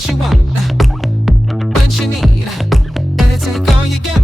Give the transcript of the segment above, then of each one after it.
what you want, uh, what you need. Gotta take all you get,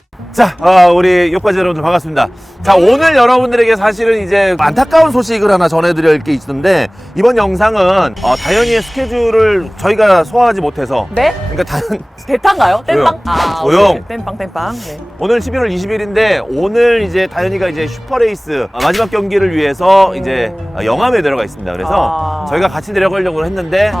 자, 어, 우리 욕과지 여러분들 반갑습니다. 자, 오늘 여러분들에게 사실은 이제 안타까운 소식을 하나 전해드릴 게 있는데 이번 영상은 어, 다현이의 스케줄을 저희가 소화하지 못해서 네? 그러니까 다현 대타인가요? 땜빵? 아, 조용. 오케이. 땜빵 땜빵. 네. 오늘 11월 20일인데 오늘 이제 다현이가 이제 슈퍼레이스 어, 마지막 경기를 위해서 이제 어, 영암에 내려가 있습니다. 그래서 아. 저희가 같이 내려가려고 했는데 아.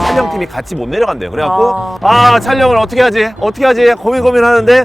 촬영팀이 같이 못 내려간대요. 그래갖고 아. 아 촬영을 어떻게 하지? 어떻게 하지? 고민 고민하는데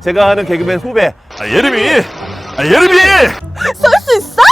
제가 아는 개그맨 후배 아, 예림이 아, 예림이 쏠 수 있어?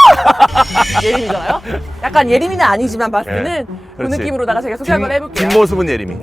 예림이잖아요? 약간 예림이는 아니지만 봤을 네. 때는 그 그렇지. 느낌으로다가 제가 소개 한번 해볼게요. 뒷모습은 예림이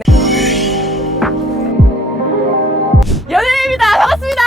연예인입니다. 반갑습니다.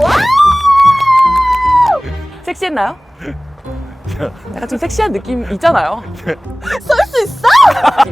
와! 섹시했나요? 약간 좀 섹시한 느낌 있잖아요. 쏠 수 있어?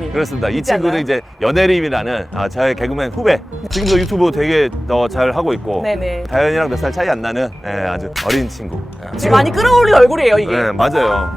그렇습니다. 이 있지 친구는 않나요? 이제 연예림이라는 아, 저의 개그맨 후배 지금도 유튜브 되게 어, 잘 하고 있고 네네. 다현이랑 몇 살 차이 안 나는 예, 아주 어린 친구 예, 지금 많이 끌어올린 얼굴이에요 이게. 네, 맞아요.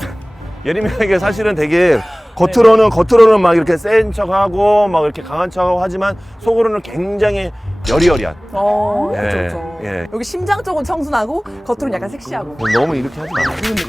예림이가 이게 사실은 되게 겉으로는 겉으로는 막 이렇게 센 척하고 막 이렇게 강한 척하고 하지만 속으로는 굉장히 여리여리한. 어, 예, 그렇죠, 그렇죠. 예. 여기 심장 쪽은 청순하고 겉으로는 약간 섹시하고 뭐 너무 이렇게 하지 마.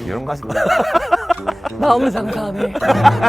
이런 거 하지 마. 마음은 장사하네.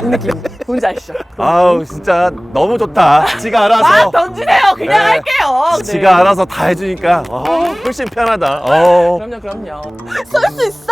이 느낌. 뭔지 아시죠? 아우 진짜 너무 좋다. 지가 아 알아서. 던지네요. 그냥 네. 할게요. 네. 지가 알아서 다 해주니까 어, 훨씬 편하다. 어. 그럼요, 그럼요. 쏠 수 있어?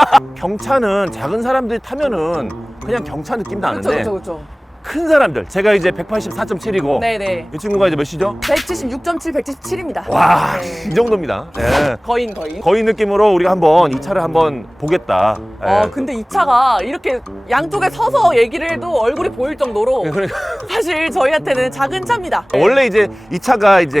경차는 작은 사람들이 타면은 그냥 경차 느낌 그렇죠, 나는데 그렇죠, 그렇죠. 큰 사람들 제가 이제 184.7이고 네네. 이 친구가 이제 몇이죠? 176.7, 177입니다. 와, 네. 이 정도입니다. 예. 거인, 거인. 거의 느낌으로 우리가 한번 이 차를 한번 보겠다. 예. 어, 근데 이 차가 이렇게 양쪽에 서서 얘기를 해도 얼굴이 보일 정도로 그러니까 사실 저희한테는 작은 차입니다. 원래 이제 이 차가 이제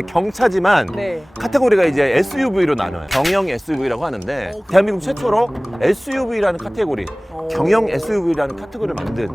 경차지만 네. 카테고리가 이제 SUV로 나눠요. 경영 SUV라고 하는데 대한민국 최초로 SUV라는 카테고리, 어. 경영 SUV라는 카테고리를 만든.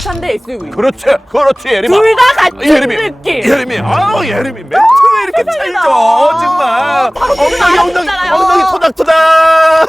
경차인데 SUV. 그렇지, 그렇지, 예림아. 둘 다 같은 예림이, 느낌. 예림이, 아우 예림이 멘트가 이렇게 세상에나. 찰져 정말. 바로 엉덩이, 엉덩이. 엉덩이 토닥토닥.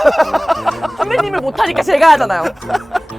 선배님을 못하니까 제가 하잖아요.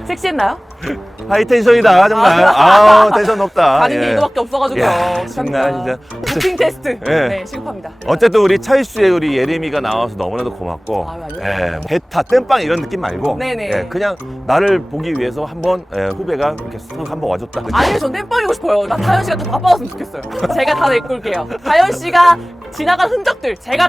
섹시했나요? 하이 텐션이다 정말. 아우 텐션 높다. 가는 게 예. 이거밖에 없어가지고요. 야. 정말 진짜. 부팅 테스트. 예. 네, 시급합니다. 어쨌든 우리 차이슈에 우리 예림이가 나와서 너무나도 고맙고 아유, 아니요. 예, 베타 땜빵 이런 느낌 말고 네네. 예, 그냥 나를 보기 위해서 한번 예, 후배가 이렇게 쓱 한번 와줬다 아니요, 전 땜빵이고 싶어요. 나 다현 씨가 더 바빠졌으면 좋겠어요. 제가 다 메꿀게요. 다현 씨가 지나간 흔적들 제가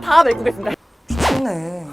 다 메꾸겠습니다. 미쳤네.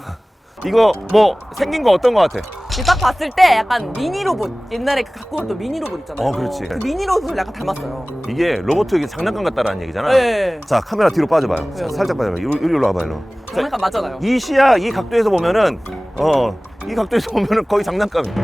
이거 뭐 생긴 거 어떤 거 같아? 딱 봤을 때 약간 미니 로봇 옛날에 그 갖고 왔던 미니 로봇 있잖아요. 어, 그렇지. 그 미니 로봇을 약간 담았어요. 이게 로봇 이게 장난감 같다라는 얘기잖아 네. 자 카메라 뒤로 빠져봐요 자, 왜요? 살짝 빠져봐요 이리, 이리 올라와봐요 일로. 장난감 맞잖아요. 이 시야 이 각도에서 보면은 어 이 각도에서 보면은 거의 장난감이야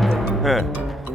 예.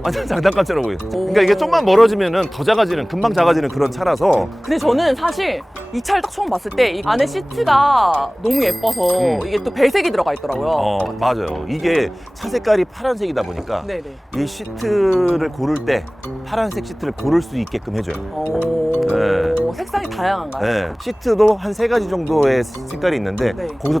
완전 장난감처럼 보여 그러니까 이게 좀만 멀어지면은 더 작아지는 금방 작아지는 그런 차라서 근데 저는 사실 이 차를 딱 처음 봤을 때 이 안에 시트가 너무 예뻐서 음. 이게 또 배색이 들어가 있더라고요. 어 맞아요 이게 차 색깔이 파란색이다 보니까 네네. 이 시트를 고를 때 파란색 시트를 고를 수 있게끔 해줘요. 오, 네. 색상이 다양한가요? 네. 시트도 한 세 가지 정도의 색깔이 있는데 네. 거기서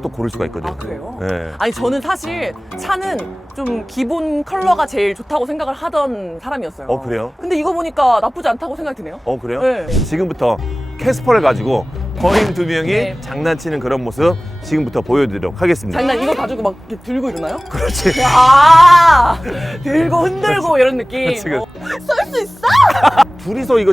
또 고를 수가 있거든요. 아 그래요? 네. 아니 저는 사실 차는 좀 기본 컬러가 제일 좋다고 생각을 하던 사람이었어요. 어, 그래요? 근데 이거 보니까 나쁘지 않다고 생각이 드네요. 어 그래요? 네. 지금부터 캐스퍼를 가지고 거인 두 명이 네. 장난치는 그런 모습 지금부터 보여드리도록 하겠습니다. 장난 이거 가지고 막 이렇게 들고 일어나요? 그렇지. 아 들고 흔들고 이런 느낌. 그렇지, 그렇지. 쏠 수 있어? 둘이서 이거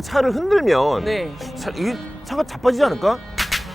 차를 흔들면 네. 차, 이 차가 자빠지지 않을까?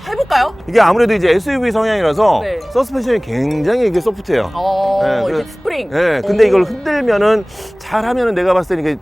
해볼까요? 이게 아무래도 이제 SUV 성향이라서 네. 서스펜션이 굉장히 이게 소프트해요. 어 네, 이게 그- 스프링. 네, 근데 오. 이걸 흔들면은 잘하면은 내가 봤을 때 이게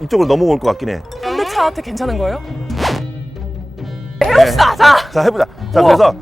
이쪽으로 넘어올 것 같긴 해. 현대차한테 괜찮은 거예요? 해봅시다. 자, 자 해보자. 자 우와. 그래서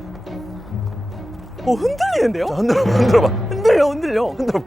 어 흔들리는데요? 자, 흔들어 흔들어봐. 흔들려, 흔들려. 흔들어.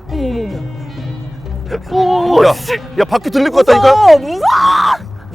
어머, 어머, 어머. 야, 야 바퀴 들릴 것 같다니까. 무서워, 무서워.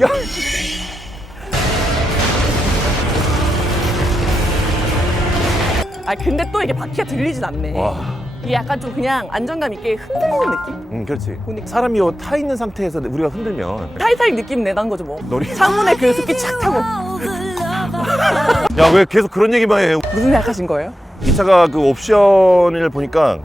야. 아 근데 또 이게 바퀴가 들리진 않네. 와. 이게 약간 좀 그냥 안정감 있게 흔들리는 느낌? 응, 그렇지. 보니까. 사람이 요타 있는 상태에서 우리가 흔들면 타이타닉 느낌 내는 거죠 뭐. 놀이. 창문에 그 숲이 착 타고 야, 왜 계속 그런 얘기만 해? 무슨 생각하신 거예요? 이 차가 그 옵션을 보니까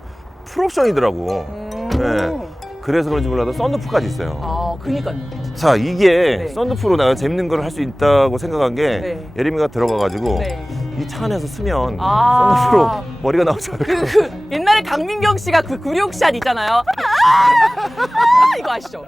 풀옵션이더라고. 음. 네. 그래서 그런지 몰라도 썬루프까지 있어요. 아, 그니까요. 자, 이게 네. 썬루프로 내가 재밌는 걸 할 수 있다고 생각한 게 네. 예림이가 들어가가지고 네. 이 차 안에서 쓰면 아. 썬루프로 머리가 나오지 않을까. 그, 그 옛날에 강민경 씨가 그 구룡샷 있잖아요. 아, 이거 아시죠?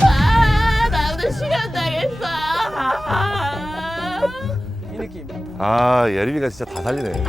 아, 나도 시간 당했어. 이 느낌. 아, 예림이가 진짜 다 살리네.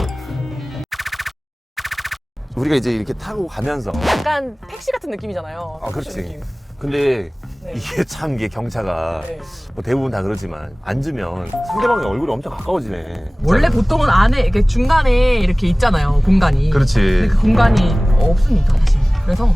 우리가 이제 이렇게 타고 가면서 약간 택시 같은 느낌이잖아요. 아, 그렇지. 느낌. 근데 네. 이게 참 이게 경차가 네. 뭐 대부분 다 그러지만 앉으면 상대방의 얼굴이 엄청 가까워지네. 원래 보통은 안에 이렇게 중간에 이렇게 있잖아요 공간이 그렇지. 근데 그 공간이 없습니다 사실 그래서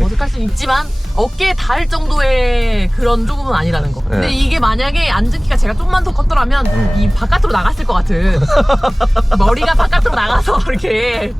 어색할 수는 있지만 어깨에 닿을 정도의 그런 조금은 아니라는 거 근데 네. 이게 만약에 앉은 키가 제가 좀만 더 컸더라면 음. 이 바깥으로 나갔을 것 같은 머리가 바깥으로 나가서 이렇게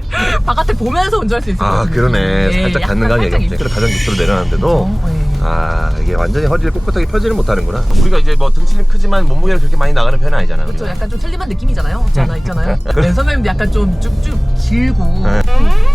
바깥을 보면서 운전할 수 있을 것 아 같은 그러네. 느낌. 예, 살짝 약간 갖는 감이 살짝. 있어요. 가장 밑으로 내려놨는데도 어, 예. 아 이게 완전히 허리를 꼿꼿하게 펴지는 못하는구나. 우리가 이제 뭐 등치는 크지만 몸무게가 그렇게 많이 나가는 편은 아니잖아. 그렇죠. 우리가. 약간 좀 슬림한 느낌이잖아요. 없지 않아 있잖아요. 네, 선배님도 약간 좀 쭉쭉 길고 네.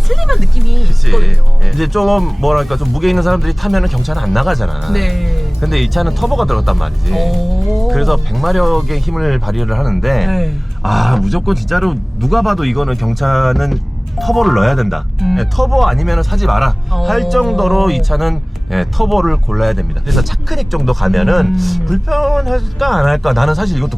슬림한 느낌이 그치. 있거든요. 예. 이제 좀 뭐랄까 좀 무게 있는 사람들이 타면은 경차는 안 나가잖아. 네. 근데 이 차는 터보가 들었단 말이지. 오. 그래서 100마력의 힘을 발휘를 하는데 네. 아 무조건 진짜로 누가 봐도 이거는 경차는 터보를 넣어야 된다. 음. 예, 터보 아니면 사지 마라. 어. 할 정도로 이 차는 예, 터보를 골라야 됩니다. 그래서 차크닉 정도 가면은 음. 불편할까 안 할까 나는 사실 이것도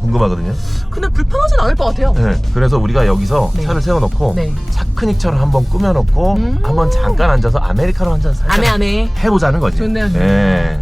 궁금하거든요. 근데 불편하진 않을 것 같아요. 예, 그래서 우리가 여기서 네. 차를 세워놓고 네. 차크닉처럼 한번 꾸며놓고 음. 한번 잠깐 앉아서 아메리카노 한 잔 살짝 안에. 해보자는 거지. 좋네요, 좋네요. 예.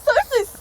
쏠 수 있어?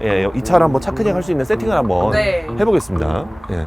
예, 이 차를 한번 차크닉 할 수 있는 세팅을 한번 네. 해보겠습니다. 예.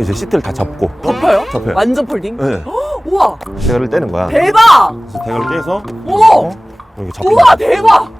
이제 시트를 다 접고 덮어요? 덮여요. 완전 폴딩? 예. 우와, 대가를 떼는 거야. 대박! 그래서 대가를 떼서 어머! 어? 여기 접힌 우와, 대박!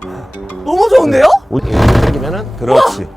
너무 좋은데요? 이렇게 당기면은 그렇지.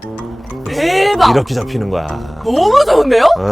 대박! 이렇게 잡히는 거야. 너무 좋은데요? 예.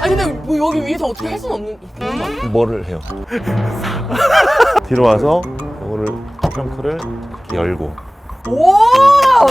아니 근데 뭐 여기 위에서 어떻게 할 수는 없는 없는 거 아니에요? 뭐를 해요? 뒤로 와서 이거를 트렁크를 이렇게 열고 오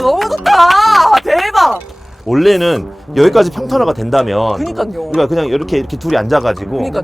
너무 좋다 대박 원래는 여기까지 평탄화가 된다면 그니까요 우리가 그냥 이렇게 이렇게 둘이 앉아가지고 그니까요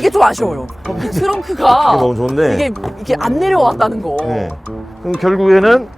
이게 좀 아쉬워요 이 이게 트렁크가 너무 좋은데 이게 이게 안 내려왔다는 거 네. 그럼 결국에는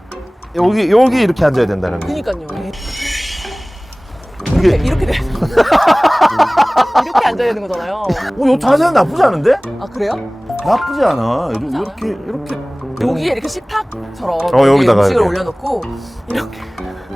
여기 여기 이렇게 앉아야 된다는 거. 그니까요 이게 이렇게 돼 이렇게 앉아야 되는 거잖아요 어, 이 자세는 나쁘지 않은데? 아 그래요? 나쁘지 않아. 이렇게 이렇게 여기에 이렇게 식탁처럼 어, 여기다가 음식을 이렇게. 올려놓고 이렇게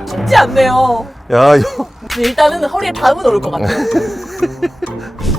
쉽지 않네요 야, 이거 근데 일단은 허리에 담은 오를 것 같아요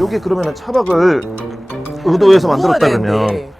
요게 그러면은 차박을 의도해서 만들었다 누워야 그러면. 되는데.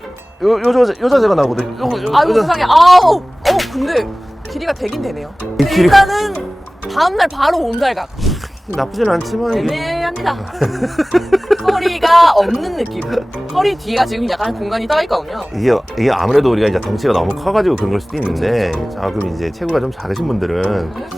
요, 요, 자세, 요 자세가 나오거든. 요, 요, 아이고 요 자- 세상에. 아우 어 근데 길이가 되긴 되네요. 근데 길이가- 일단은 다음날 바로 온달각. 나쁘진 않지만 이게 애매합니다. 허리가 없는 느낌. 허리 뒤가 지금 약간 공간이 떠 있거든요. 이게, 이게 아무래도 우리가 이제 덩치가 너무 커가지고 그런 걸 수도 있는데 자 그럼 이제 체구가 좀 작으신 분들은 뭐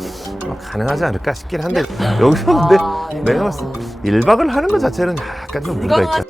가능하지 않을까 싶긴 한데 여기서 근데 아, 내가 봤을 때 1박을 하는 것 자체는 약간 좀 문제가 있죠.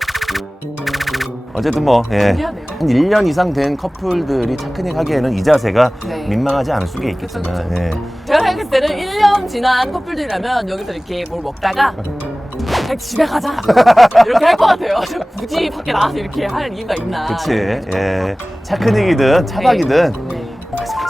어쨌든 뭐 예. 한 1년 이상 된 커플들이 차크닉 하기에는 이 자세가 네. 민망하지 않을 수가 있겠지만 예. 제가 생각했을 때는 1년 지난 커플들이라면 여기서 이렇게 뭘 먹다가 그냥 집에 가자. 이렇게 할 것 같아요. 굳이 밖에 나가서 이렇게 할 이유가 있나. 그치 예. 차크닉이든 차박이든 네.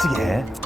솔직히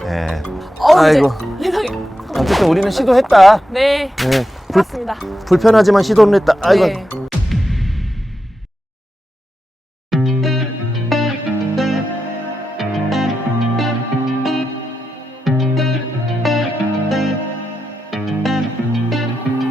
예. 어우 아이고. 이제 세상에 어쨌든 우리는 시도했다 네 예. 불, 맞습니다 불편하지만 시도는 했다 아이고 네.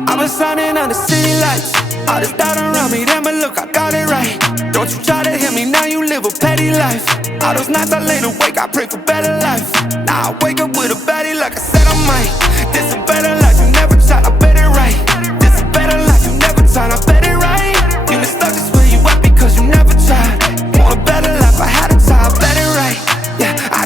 I've been shining under city lights. All this doubt around me, damn it, look, I got it right. Don't you try to hit me, now you live a petty life. All those nights I laid awake, I pray for better life. Now I wake up with a baddie like I said I might. This a better life, you never tried, I bet it right. This a better life, you never tried, I bet it right. You been stuck just where you at because you never tried. Want a better life, I had to try, I bet it right. Yeah, I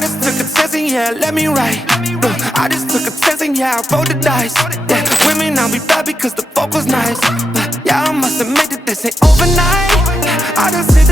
just took a chance and yeah, let me right. Look, I just took a chance and yeah, I rolled the dice. Yeah, women, I'll be bad because the fuck was nice. But yeah, I must admit that this ain't overnight. I just.